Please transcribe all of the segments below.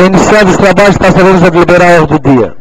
Reiniciados os trabalhos, passaremos a deliberar a ordem do dia.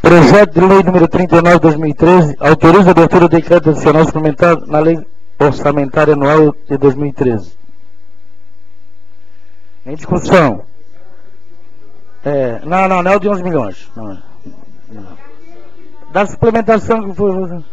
Projeto de Lei número 39 de 2013 autoriza a abertura do decreto adicional suplementar na Lei Orçamentária Anual de 2013. Em discussão. É, não, não, não é o de 11 milhões. Não, não. Da suplementação que foi.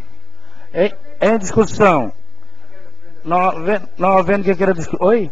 Em, em discussão. Não, não havendo quem queira discutir. Oi?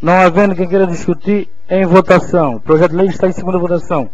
Não havendo quem queira discutir, em votação. O projeto de lei está em segunda votação.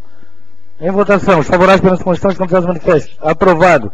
Em votação, os favoráveis pelas constituições contrários do manifesto. Aprovado.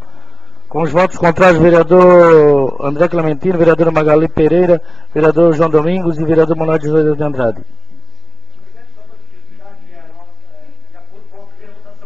Com os votos contrários, vereador André Clementino, vereador Magali Pereira, vereador João Domingos e vereador Manuel de José de Andrade.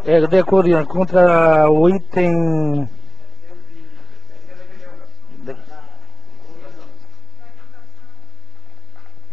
É, de acordo contra o item.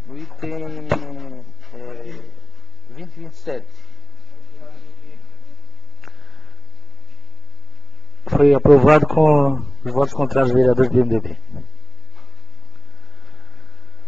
O item é, 2027. Foi aprovado com os votos contrários dos vereadores do MDB.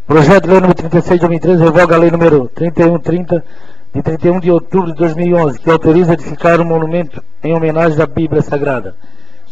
Projeto de lei número 36 de 2013 revoga a lei número 3130 de 31 de outubro de 2011, que autoriza edificar um monumento em homenagem à Bíblia Sagrada.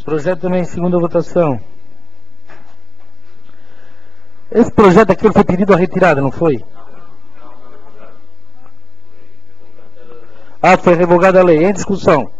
Projeto também em segunda votação. Esse projeto aqui foi pedido a retirada, não foi? Ah, foi revogada a lei. Em discussão.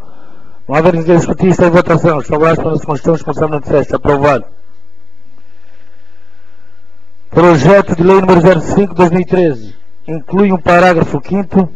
Haver ninguém discutir, está em votação. Os favoráveis para as responsáveis no festa. Aprovado. Projeto de lei número 05 de 2013. Inclui um parágrafo 5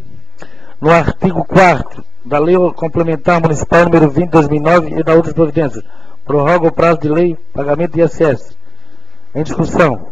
no artigo 4 da Lei Complementar Municipal número 20 de 2009 e da outras providências. Prorroga o prazo de lei, pagamento de ISS. Em discussão.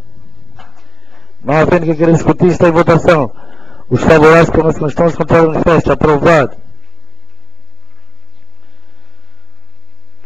Não havendo quem queira discutir, está em votação. Os favoráveis para as constituições contrários no festa. Aprovado.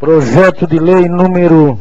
Projeto de lei número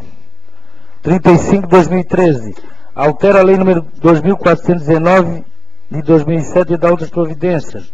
35 de 2013. Altera a lei número 2419 de 2007 e dá outras providências.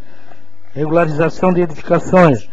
Regularização de edificações.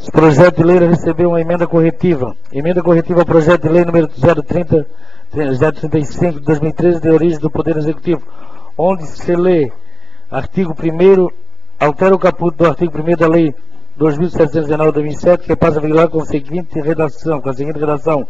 Esse projeto de lei recebeu uma emenda corretiva. Emenda corretiva ao projeto de lei número 030, 035 de 2013 de origem do Poder Executivo, onde se lê artigo 1 altera o caput do artigo 1 da lei 2719-2007, que passa a vigorar com a seguinte redação, com a seguinte redação.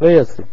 Leia-se.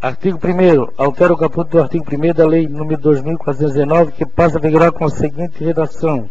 Artigo 1 altera o caput do artigo 1 da lei número 2419, que passa a vigorar com a seguinte redação.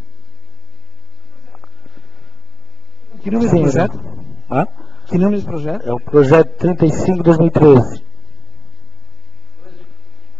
Que número Sim, desse projeto? Hã? Que número desse projeto? É o projeto 35 2013.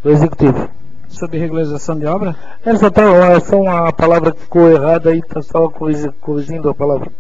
Do Executivo sobre regularização de obra? É só, tá, é só uma palavra que ficou errada aí, está só corrigindo a palavra.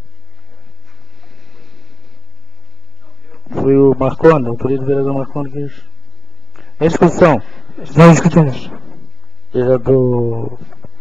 Foi o Marconi, o querido vereador Marconi que isso. Em discussão. Não discutimos. Vereador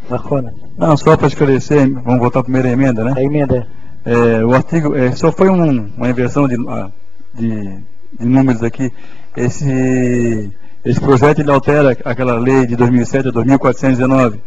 Marconi. Não, só para esclarecer, vamos voltar à primeira emenda, né? A emenda é. é o artigo, é, só foi um, uma inversão de, ah, de, de números aqui. Esse esse projeto ele altera aquela lei de 2007 a 2419.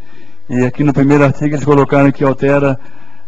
E aqui no primeiro artigo eles colocaram que altera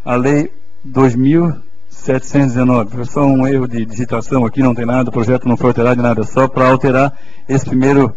a lei 2719. Foi só um erro de digitação aqui, não tem nada, o projeto não foi alterado de nada, só para alterar esse primeiro,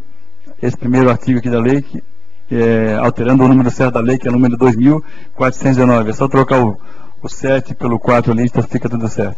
esse primeiro artigo aqui da lei, que, é, alterando o número certo da lei, que é o número 2419. É só trocar o, o 7 pelo 4 ali, então fica tudo certo.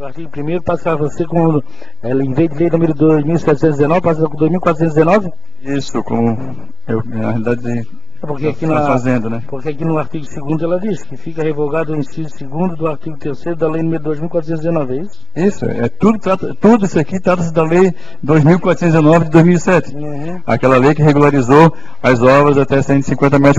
O artigo 1 passa a você com, ela, em vez de lei número 2719, passa com 2419? Isso, com, eu, na realidade, é porque aqui, na, fazendo, né? porque aqui no artigo 2 ela diz que fica revogado o inciso 2 do artigo 3 da lei número 2419, é isso? Isso, é tudo, trata, tudo isso aqui trata-se da lei 2419 de 2007. Uhum. Aquela lei que regularizou as obras até 150 metros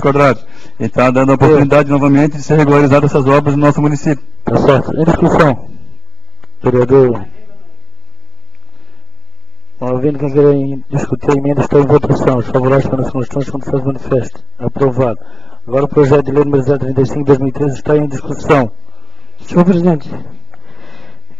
quadrados. E está dando a oportunidade é. novamente de ser regularizadas essas obras no nosso município. Tá certo. Em discussão. Vereador, ouvindo quem quer discutir a emenda, está em votação. Os favoráveis para as quando faz manifesto. Aprovado. Agora o projeto de lei número 035 de 2013 está em discussão. Senhor presidente,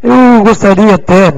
eu gostaria até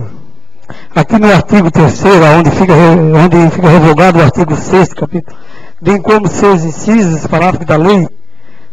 aqui no artigo 3 onde fica, onde fica revogado o artigo 6 capítulo, bem como seus incisos, parágrafo da lei,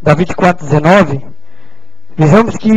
da 2419, vejamos que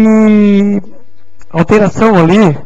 alteração ali,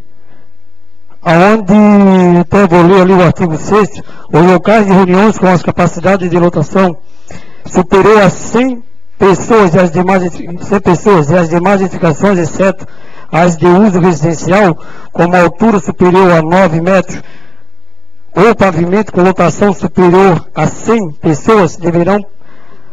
aonde até vou ler ali o artigo 6 os locais de reuniões com as capacidades de lotação superior a 100 pessoas e as demais 100 pessoas e as demais edificações, exceto as de uso residencial, com uma altura superior a 9 metros, ou pavimento com lotação superior a 100 pessoas, deverão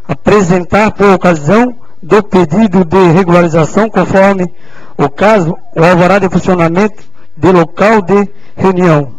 apresentar por ocasião do pedido de regularização, conforme o caso, o alvará de funcionamento de local de reunião,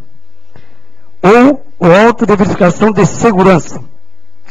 ou o auto de verificação de segurança,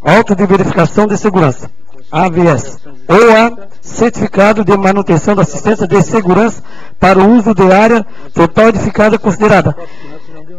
auto de verificação de segurança, AVS, ou a certificado de manutenção da assistência de segurança para o uso de área total edificada considerada.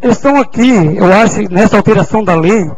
Estão aqui, eu acho, nessa alteração da lei.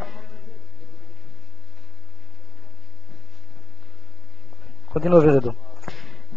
Continua, vereador.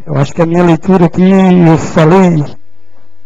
Eu acho que a minha leitura aqui, eu falei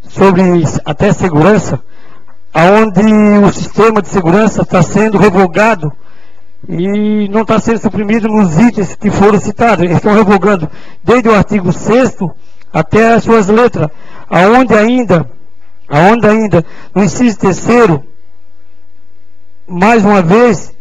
sobre até segurança, aonde o sistema de segurança está sendo revogado e não está sendo suprimido nos itens que foram citados. Eles estão revogando desde o artigo 6 até as suas letras, aonde ainda, aonde ainda, no inciso terceiro, mais uma vez,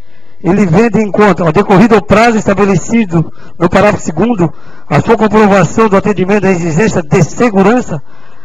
ele vem de encontro, ao decorrido ao prazo estabelecido no parágrafo 2 a sua comprovação do atendimento da exigência de segurança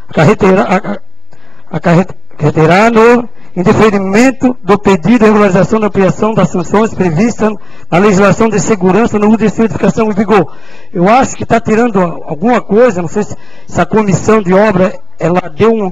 acarreterá no indeferimento do pedido de regularização da ampliação das funções previstas na legislação de segurança no uso de certificação em vigor. Eu acho que está tirando alguma coisa, não sei se, se, a comissão de obra ela deu um.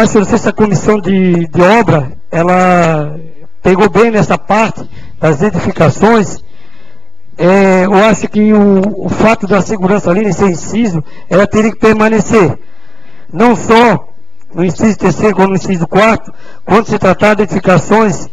Acho, não sei se a comissão de, de obra ela pegou bem nessa parte das edificações. É, eu acho que o, o fato da segurança ali nesse inciso, ela teria que permanecer não só no inciso terceiro como no inciso quarto, quando se tratar de edificações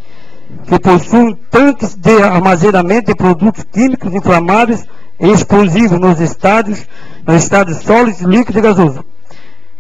que possuem tanques de armazenamento de produtos químicos inflamáveis e explosivos nos estádios, nos estádios sólidos, líquidos e gasosos.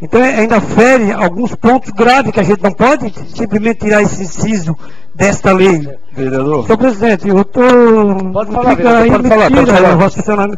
Então ainda fere alguns pontos graves que a gente não pode simplesmente tirar esse inciso desta lei. Vereador. Senhor presidente, eu estou. Pode falar, vereador, pode falar, pode falar.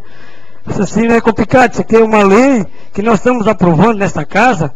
Isso assim é complicado. Isso aqui é uma lei que nós estamos aprovando nesta casa,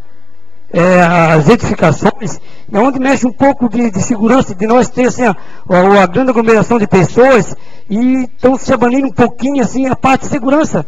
é, as edificações, é onde mexe um pouco de, de segurança, de nós ter assim, a, a, a, grande aglomeração de pessoas e estão se abanindo um pouquinho assim a parte de segurança.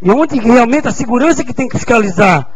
E onde realmente a segurança que tem que fiscalizar.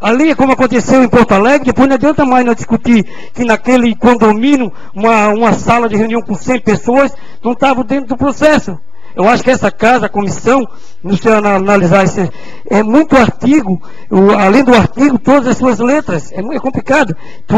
Ali, como aconteceu em Porto Alegre, depois não adianta mais nós discutir que naquele condomínio, uma, uma sala de reunião com 100 pessoas, não estava dentro do processo. Eu acho que essa casa, a comissão, no seu analisar esse, é muito artigo, além do artigo, todas as suas letras. É, é complicado.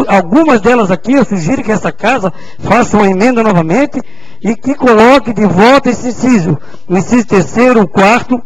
Algumas delas aqui, eu sugiro que essa casa faça uma emenda novamente e que coloque de volta esse inciso. O inciso terceiro, o quarto,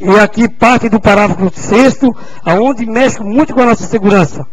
e aqui parte do parágrafo sexto, aonde mexe muito com a nossa segurança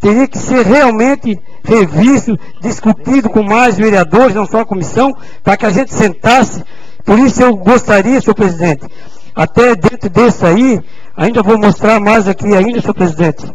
teria que ser realmente revisto, discutido com mais vereadores, não só a comissão, para que a gente sentasse. Por isso eu gostaria, senhor presidente, até dentro desse aí, ainda vou mostrar mais aqui ainda, senhor presidente.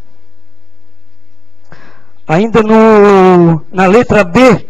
Ainda no, na letra B,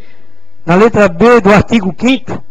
na letra B do artigo 5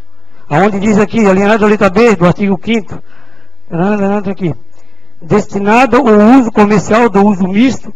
aonde diz aqui, alinhado à letra B do artigo 5 aqui, destinado ao uso comercial do uso misto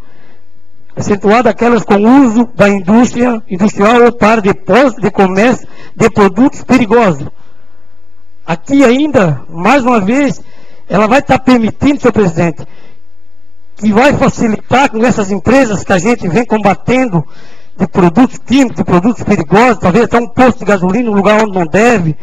acentuada aquelas com uso da indústria industrial ou para depósito de comércio de produtos perigosos. Aqui ainda, mais uma vez, ela vai estar permitindo, senhor presidente, que vai facilitar com essas empresas que a gente vem combatendo de produtos químicos, de produtos perigosos, talvez até um posto de gasolina no lugar onde não deve,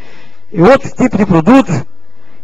e outros tipos de produtos,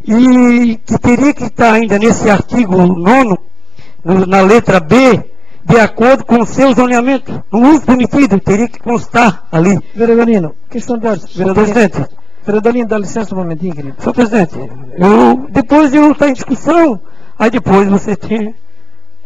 e que teria que estar ainda nesse artigo 9, na letra B, de acordo com o seu zoneamento. No uso permitido, teria que constar ali. Vereadorino, questão de ordem. Senhor presidente. Vereadorino, dá licença um momentinho, querido. Senhor presidente, eu, depois eu estar em discussão, aí depois você tem...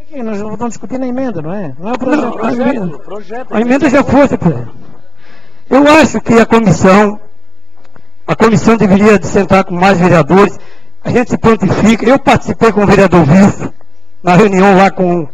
Aqui, nós estamos discutindo a emenda, não é? Não é o projeto. Não, a, emenda, projeto, a emenda já foi, senhor presidente. Eu acho que a comissão, a comissão deveria sentar com mais vereadores, a gente se prontifica. Eu participei com o vereador Wilson, na reunião lá com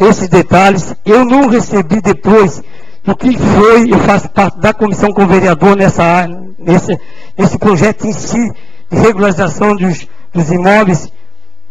esses detalhes. Eu não recebi depois do que foi, eu faço parte da comissão com o vereador nessa, nesse, nesse projeto em si, de regularização dos, dos imóveis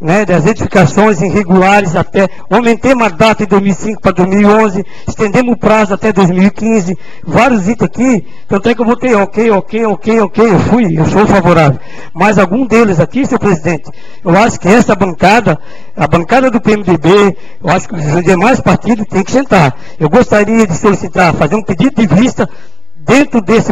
né, das edificações irregulares até, aumentemos a data de 2005 para 2011, estendemos o prazo até 2015, vários itens aqui, tanto é que eu votei ok, ok, ok, ok, eu fui, eu sou favorável. Mas algum deles aqui, senhor presidente, eu acho que essa bancada, a bancada do PMDB, eu acho que os demais partidos têm que sentar. Eu gostaria de solicitar, fazer um pedido de vista dentro desse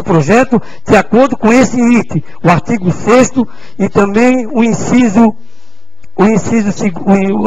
projeto, de acordo com esse item, o artigo 6 e também o inciso o inciso,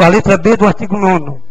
a letra B do artigo 9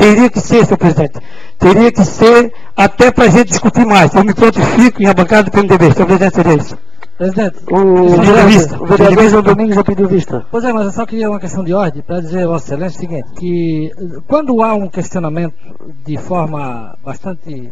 Teria que ser, senhor presidente. Teria que ser até para a gente discutir mais. Eu me prontifico em a bancada do PMDB. Senhor presidente, seria isso. Presidente, o, vereador, o vereador João Domingos já pediu vista. Pois é, mas eu só queria uma questão de ordem para dizer, Vossa Excelência, o seguinte, que quando há um questionamento de forma bastante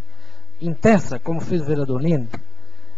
intensa, como fez o vereador Lino,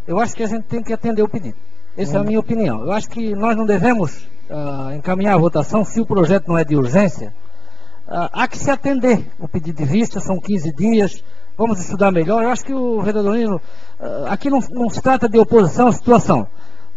eu acho que a gente tem que atender o pedido. Essa hum. é a minha opinião. Eu acho que nós não devemos uh, encaminhar a votação, se o projeto não é de urgência, uh, há que se atender o pedido de vista, são 15 dias, vamos estudar melhor. Eu acho que o vereador Nino, uh, aqui não, não se trata de oposição à situação.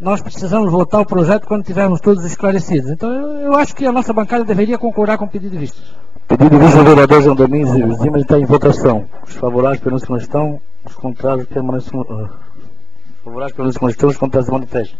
Nós precisamos votar o projeto quando tivermos todos esclarecidos. Então eu, eu acho que a nossa bancada deveria concordar com o pedido de vista. Pedido de vista do vereador João Domingos Zima está em votação. Os favoráveis permanecem como estão, os contrários permanecem. Uh, favoráveis permanecem como estão, os contrários manifestam.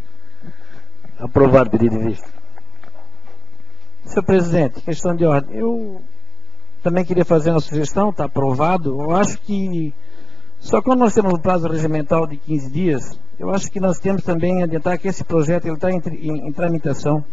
Aprovado o pedido de vista. Senhor presidente, questão de ordem. Eu também queria fazer uma sugestão, está aprovado. Eu acho que, só quando nós temos um prazo regimental de 15 dias, eu acho que nós temos também adiantar que esse projeto está em, em, em tramitação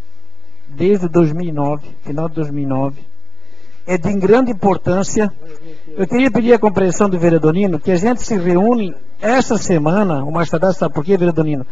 desde 2009, final de 2009. É de grande importância. Eu queria pedir a compreensão do vereador Nino que a gente se reúne essa semana, o mais tarde, sabe por quê, vereador Nino?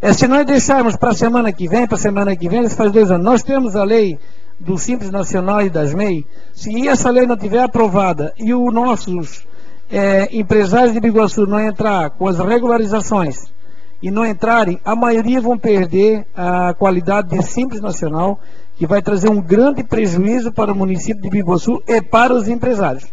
É se nós deixarmos para a semana que vem, para a semana que vem, isso faz dois anos. Nós temos a lei do Simples Nacional e das MEI, se essa lei não tiver aprovada e os nossos é, empresários de Biguaçu não entrar com as regularizações e não entrarem, a maioria vão perder a qualidade de Simples Nacional, que vai trazer um grande prejuízo para o município de Biguaçu e para os empresários.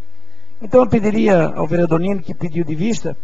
Então eu pediria ao vereador Nino, que pediu de vista,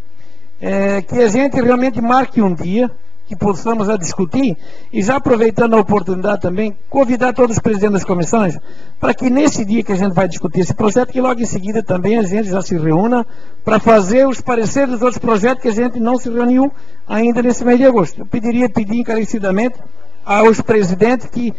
é, que a gente realmente marque um dia, que possamos a discutir e já aproveitando a oportunidade também, convidar todos os presidentes das comissões para que nesse dia que a gente vai discutir esse projeto, que logo em seguida também a gente já se reúna para fazer os pareceres dos outros projetos que a gente não se reuniu ainda nesse mês de agosto. Eu pediria, pedir encarecidamente aos presidentes que,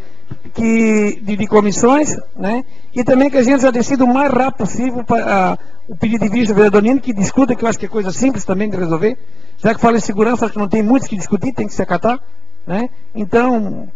que, de, de comissões, né, e também que a gente já decida o mais rápido possível para, a, o pedido de vista do vereador Nino, que discuta, que eu acho que é coisa simples também de resolver, já que fala em segurança, acho que não tem muito que discutir, tem que se acatar. Né? Então,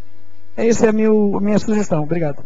essa é a, a minha sugestão. Obrigado.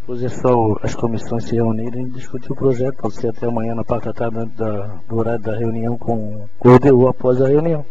Depois é só as comissões se reunirem e discutir o projeto. Pode ser até amanhã na parte da tarde da, do horário da reunião com, com o DU após a reunião.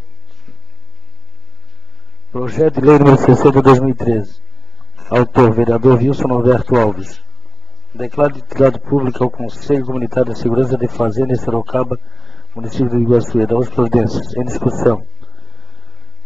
Projeto de Lei número 60 de 2013. Autor, vereador Wilson Alberto Alves. Declaro de utilidade pública ao Conselho Comunitário de Segurança de Fazenda em Sorocaba município de Iguaçu e das providências em discussão.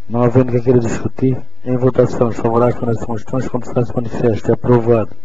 Não havendo que queira discutir, em votação, os favoráveis para as moções, contrários manifesto. É aprovado.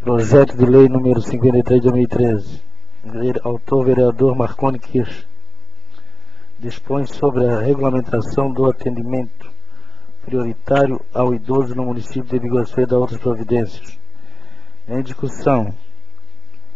Projeto de Lei número 53 de 2013. Autor vereador Marconi Kirsch. Dispõe sobre a regulamentação do atendimento prioritário ao idoso no município de Biguaçu e da outras providências. Em discussão.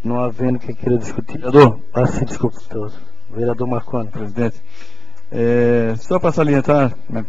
Não havendo que queira discutir. Vereador, ah, sim, desculpe, vereador Marconi. Presidente, é, só para salientar, né,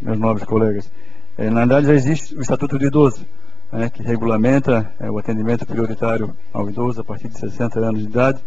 meus nobres colegas, é, na verdade já existe o Estatuto do Idoso, né, que regulamenta é, o atendimento prioritário ao idoso a partir de 60 anos de idade,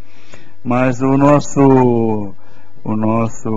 mas o nosso, o nosso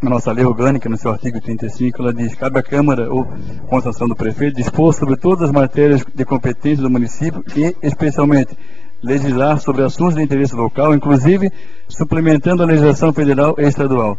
a nossa lei orgânica, no seu artigo 35, ela diz: cabe à Câmara ou com sanção do prefeito dispor sobre todas as matérias de competência do município e, especialmente, legislar sobre assuntos de interesse local, inclusive suplementando a legislação federal e estadual.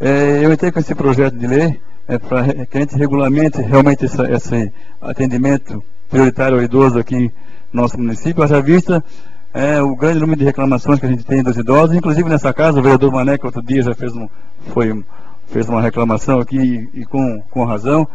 É, eu entrei com esse projeto de lei é, para que a gente regulamente realmente essa, esse atendimento prioritário ao idoso aqui no nosso município, haja vista é, o grande número de reclamações que a gente tem dos idosos, inclusive nessa casa, o vereador Maneca outro dia já fez um, foi fez uma reclamação aqui e, com, com razão,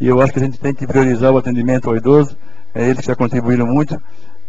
e eu acho que a gente tem que priorizar o atendimento ao idoso, é eles que já contribuíram muito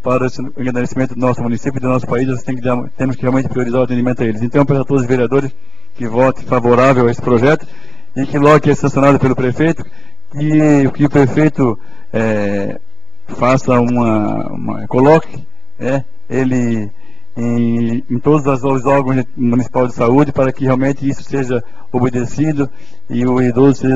para o engrandecimento do nosso município e do nosso país, nós que temos que realmente priorizar o atendimento a eles. Então, para todos os vereadores que votem favorável a esse projeto e que logo que é sancionado pelo prefeito, que, que o prefeito é, faça uma, uma coloque é, ele em, em todos os órgãos municipais de saúde para que realmente isso seja obedecido e o idoso seja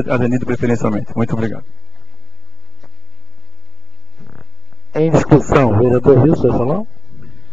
atendido preferencialmente. Muito obrigado. Em discussão, vereador Wilson, falar?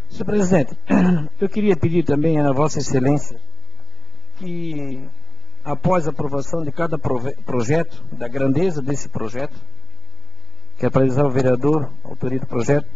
Senhor presidente, eu queria pedir também a Vossa Excelência que, após a aprovação de cada projeto, da grandeza desse projeto, que é para o vereador, autoriza o projeto,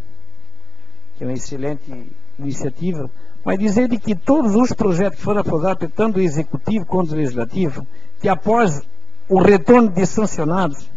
uma excelente iniciativa, mas dizer de que todos os projetos foram aprovados, tanto o executivo quanto o legislativo, que após o retorno de sancionados,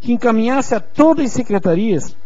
que encaminhasse a todas as secretarias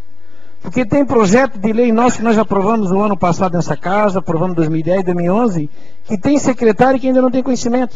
porque tem projeto de lei nosso que nós aprovamos o ano passado nessa casa, aprovamos em 2010, 2011, que tem secretário que ainda não tem conhecimento.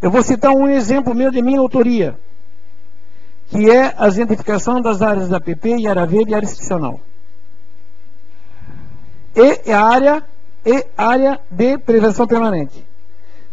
Eu vou citar um exemplo meu de minha autoria, que é a identificação das áreas da PP e área verde e área institucional. E a área, e área de prevenção permanente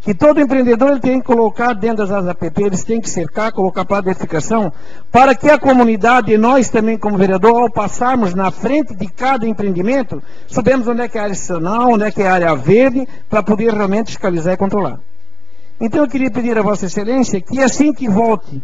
que todo empreendedor ele tem que colocar dentro das APP, eles têm que cercar, colocar para edificação, para que a comunidade e nós também como vereador, ao passarmos na frente de cada empreendimento, sabemos onde é que é a área institucional, onde é que é a área verde, para poder realmente fiscalizar e controlar. Então eu queria pedir a Vossa Excelência que assim que volte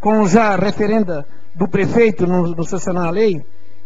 com já a referenda do prefeito no, no sancionar a lei,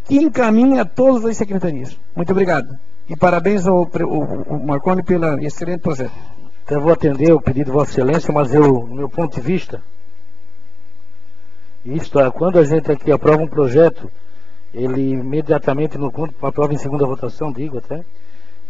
que encaminhe a todas as secretarias. Muito obrigado. E parabéns ao, ao, Marconi pelo excelente projeto. Então eu vou atender o pedido de Vossa Excelência, mas eu, no meu ponto de vista, isto é, quando a gente aqui aprova um projeto, ele imediatamente no conto, aprova em segunda votação, digo até,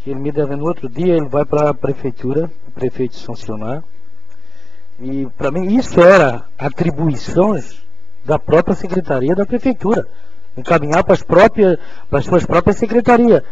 que ele imediatamente no outro dia ele vai para a prefeitura, o prefeito sancionar. E para mim isso era atribuições da própria secretaria da prefeitura, encaminhar para as próprias, para as suas próprias secretarias.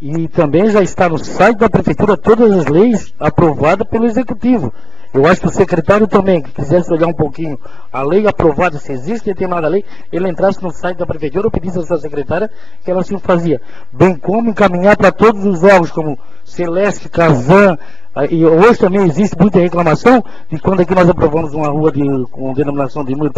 E também já está no site da Prefeitura todas as leis aprovadas pelo Executivo. Eu acho que o secretário também, que quisesse olhar um pouquinho a lei aprovada, se existe determinada lei, ele entrasse no site da Prefeitura ou pedisse à sua secretária que ela assim fazia. Bem como encaminhar para todos os órgãos, como Celeste, Casan, ah, e hoje também existe muita reclamação de quando aqui nós aprovamos uma rua de, com denominação de nome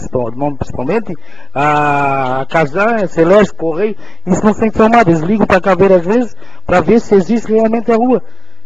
principalmente, a Casar, Celeste, Correio, isso não foi informado. Eles ligam para cá ver às vezes para ver se existe realmente a rua.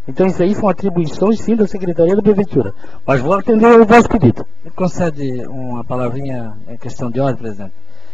Então isso aí são atribuições sim da Secretaria da Prefeitura. Mas vou atender o vosso pedido. Me concede uma palavrinha em questão de ordem, presidente.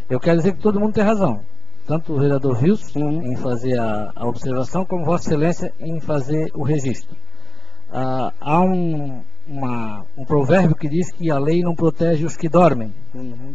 Eu quero dizer que todo mundo tem razão. Tanto o vereador Wilson em fazer a, a observação, como Vossa Excelência em fazer o registro ah, há um, uma, um provérbio que diz que a lei não protege os que dormem. Uhum.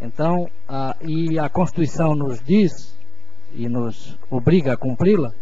Então, ah, e a Constituição nos diz e nos obriga a cumpri-la,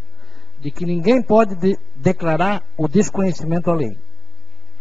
de que ninguém pode de declarar o desconhecimento à lei.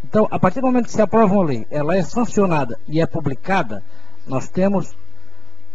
Então, a partir do momento que se aprova uma lei, ela é sancionada e é publicada, nós temos,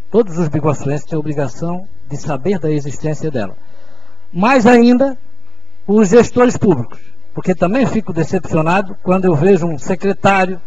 todos os biguaçuenses têm a obrigação de saber da existência dela. Mais ainda, os gestores públicos porque também fico decepcionado quando eu vejo um secretário,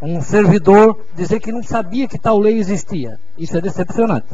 um servidor, dizer que não sabia que tal lei existia. Isso é decepcionante.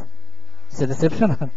Isso é decepcionante.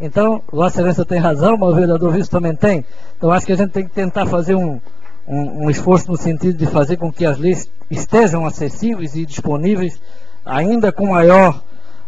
Então, Vossa Excelência tem razão, mas o vereador Visto também tem. Então, acho que a gente tem que tentar fazer um, um, um esforço no sentido de fazer com que as leis estejam acessíveis e disponíveis, ainda com maior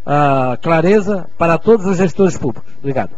uh, clareza, para todos os gestores públicos. Obrigado.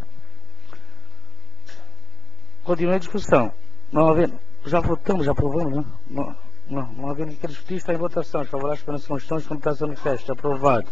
Continua a discussão. Não havendo, já votamos, já aprovamos, né? Não, não, não havendo que discutir, está em votação. Os favoráveis para as constituições, computação de festa, aprovado.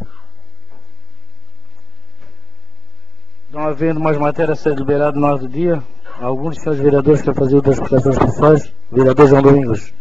Não havendo mais matéria a ser liberada no do dia, alguns senhores vereadores querem fazer outras explicações pessoais. Vereador João Domingos.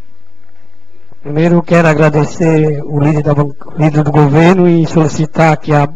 Primeiro quero agradecer o líder, da, líder do governo e solicitar que, a,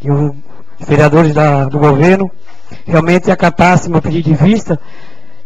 que os vereadores da, do governo realmente acatassem meu pedido de vista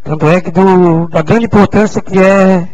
tanto é que do, da grande importância que é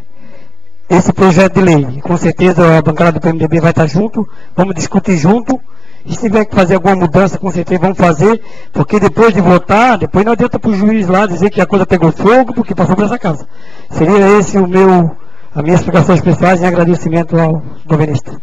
esse projeto de lei. Com certeza a bancada do PMDB vai estar junto, vamos discutir junto. E se tiver que fazer alguma mudança, com certeza vamos fazer, porque depois de votar, depois não adianta para o juiz lá dizer que a coisa pegou fogo porque passou por essa casa. Seria esse o meu as minhas explicações pessoais em agradecimento ao governista.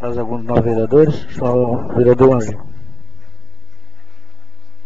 Mais algum dos nove vereadores? Só o vereador Anjo.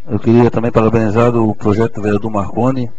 Eu queria também parabenizar o projeto do vereador Marconi.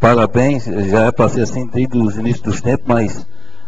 Parabéns, já é para ser assim desde os inícios dos tempos, mas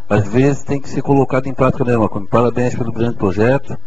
às vezes tem que ser colocado em prática mesmo. Parabéns pelo grande projeto.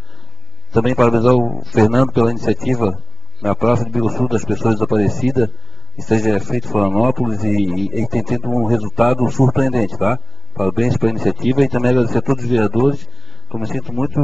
Também parabenizar o Fernando pela iniciativa na Praça de Bigo Sul das Pessoas Desaparecidas. Isso seja feito Florianópolis e, e, e tem tido um resultado surpreendente, tá? Parabéns pela iniciativa e também agradecer a todos os vereadores eu me sinto muito,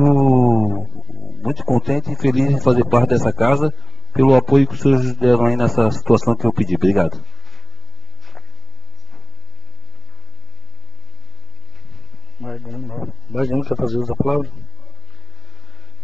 muito contente e feliz em fazer parte dessa casa pelo apoio que os senhores deram aí nessa situação que eu pedi. Obrigado. Mais nenhum, mais nenhum quer fazer uso da palavra?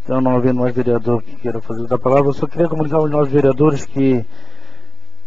Então, não havendo mais vereador que queira fazer uso da palavra, eu só queria comunicar aos nossos vereadores que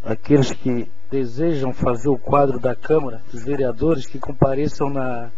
aqueles que desejam fazer o quadro da Câmara, os vereadores que compareçam na,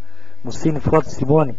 no Cine Foto Simone,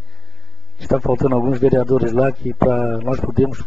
Está faltando alguns vereadores lá que para nós podermos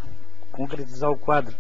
concretizar o quadro.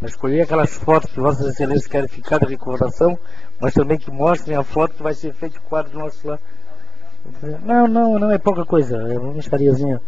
Mas escolher aquelas fotos que Vossas Excelências querem ficar de recordação, mas também que mostrem a foto que vai ser feito o quadro nosso lá. Não, não, não é pouca coisa, é uma mistariazinha.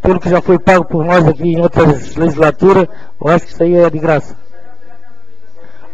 Pelo que, já foi pago por nós aqui em outras legislaturas, eu acho que isso aí é de graça.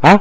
Ah?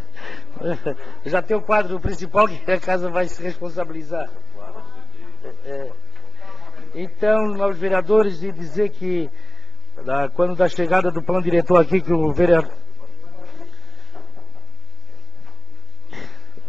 Já tem o quadro principal que a casa vai se responsabilizar. É. Então, aos vereadores, e dizer que quando da chegada do plano diretor aqui, que o vereador.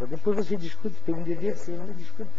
Depois você discute, tem um dever, você não discute.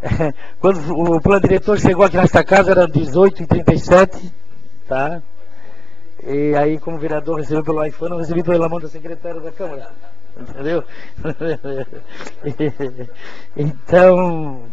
Quando o plano diretor chegou aqui nesta casa, era 18h37, tá? E aí, como vereador, recebeu pelo iPhone, eu recebi pela mão da secretária da Câmara. Entendeu? então,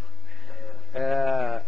é,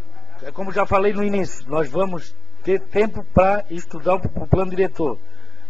é, como já falei no início, nós vamos ter tempo para estudar o plano diretor.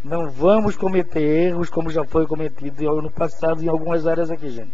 Não vamos cometer erros como já foi cometido no passado em algumas áreas aqui, gente.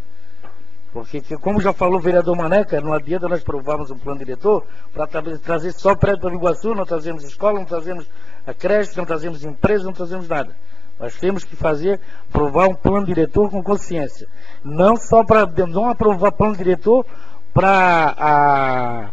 Porque, como já falou o vereador Maneca, não adianta nós provarmos um plano diretor para trazer só prédio para Iguaçu, não trazemos escola, não trazemos a creche, não trazemos empresa, não trazemos nada. Nós temos que fazer, aprovar um plano diretor com consciência. Não só para, não aprovar plano diretor para,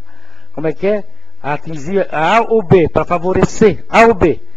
como é que é? Atingir a A ou B, para favorecer A ou B.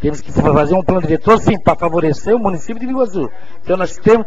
Temos que fazer um plano diretor, sim, para favorecer o município de Iguaçu. Então nós temos,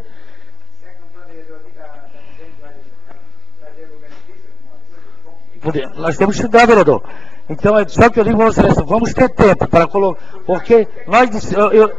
Nós temos que estudar, vereador. Então, é só que eu digo para vocês, vamos ter tempo para colocar, porque nós, eu, eu,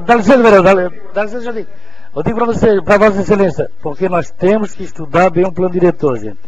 dá licença, vereador, dá, licença, digo. Eu digo para você, para Vossa Excelência, porque nós temos que estudar bem um plano diretor, gente.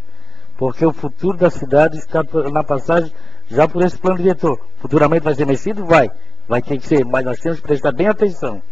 Porque o futuro da cidade está na passagem já por esse plano diretor. Futuramente vai ser mexido? Vai. Vai ter que ser, mas nós temos que prestar bem atenção.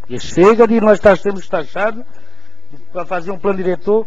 Porque chega de nós estar sendo taxados para fazer um plano diretor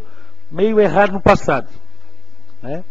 meio errado no passado. Né?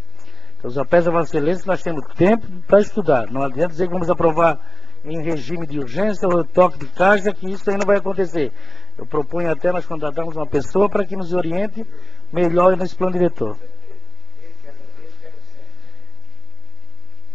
Então, já peço a Vossa Excelência, nós temos tempo para estudar. Não adianta dizer que vamos aprovar em regime de urgência ou toque de caixa, que isso ainda vai acontecer. Eu proponho até nós contratarmos uma pessoa para que nos oriente melhor nesse plano diretor.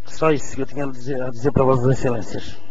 Só isso que eu tinha a dizer, a dizer para Vossas Excelências.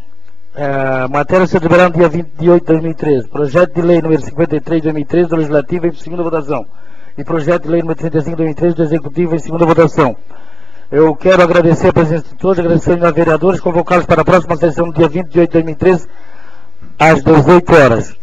É, matéria a ser no dia 28 de 2013. Projeto de lei número 53 de 2013 do Legislativo em segunda votação. E projeto de lei número 35 de 2013 do Executivo em segunda votação. Eu quero agradecer a presença de todos, agradecer aos vereadores convocados para a próxima sessão no dia 28 de 2013, às 18 horas.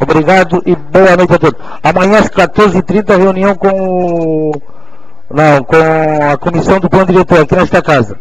Obrigado e boa noite a todos. Amanhã às 14h30, reunião com, não, com a comissão do plano diretor aqui nesta casa.